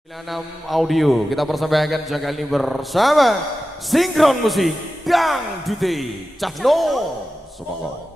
96 Audio. Kita persembahkan jaga ini bersama sinkron musik Dang Dute Cahno. Sumangga.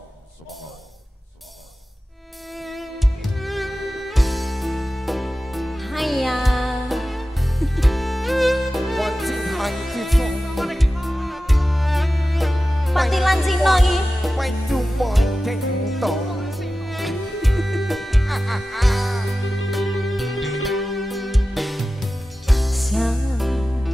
Pati lan Cina iki.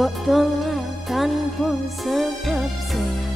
Mbok tolak tanpa sebab saya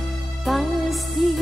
pasti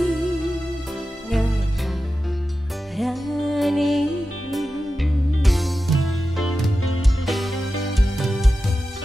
ngarani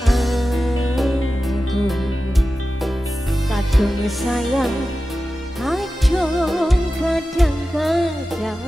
Aku kadung sayang kadung kadang-kadang.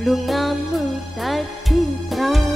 Lungamu tak terang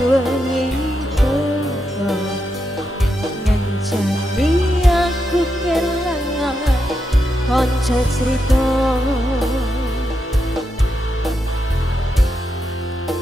wangi teko Ngencani aku kelangan konco cerita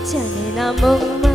Jane namung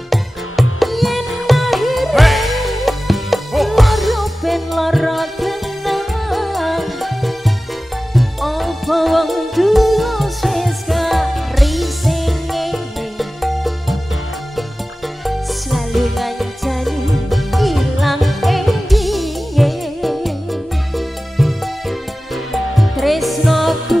not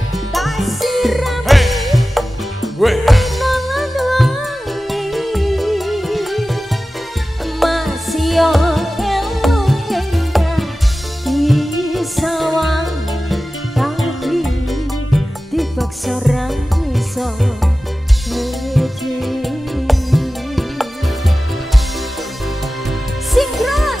sinkron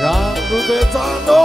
Rambut Becando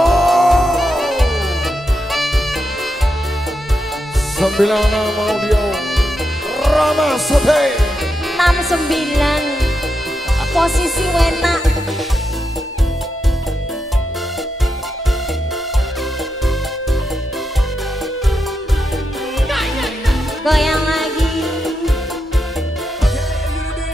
Rama Sote 69 Posisi wenak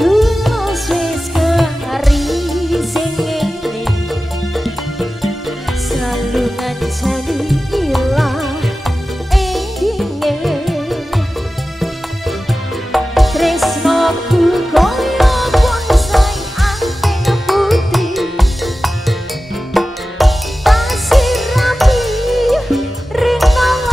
दूर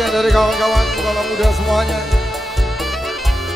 berbahagia dari kawan-kawan sekolah muda semuanya.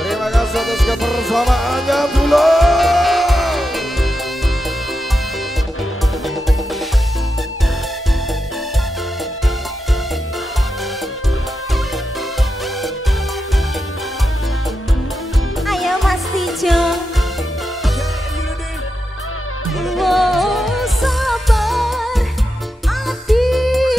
Terima kasih atas kebersamaannya dulu.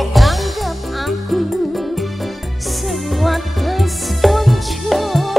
Anggap aku sewates koncomu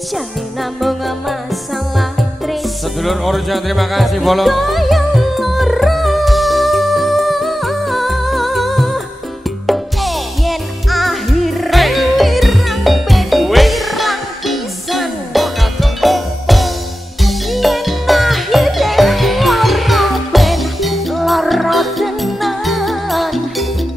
Jane namung masalah Sedulur Orja terima kasih. Follow.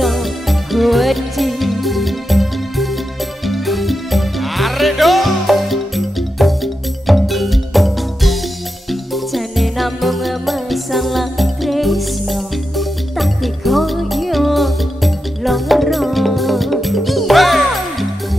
Iso wedi Arek dong. jane namung masalah tresno tapi koyo loro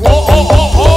Wo ho ho ho.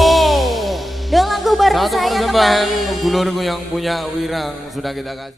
dong aku bareng Satu saya persembahan dulurku yang punya wirang sudah kita kasih.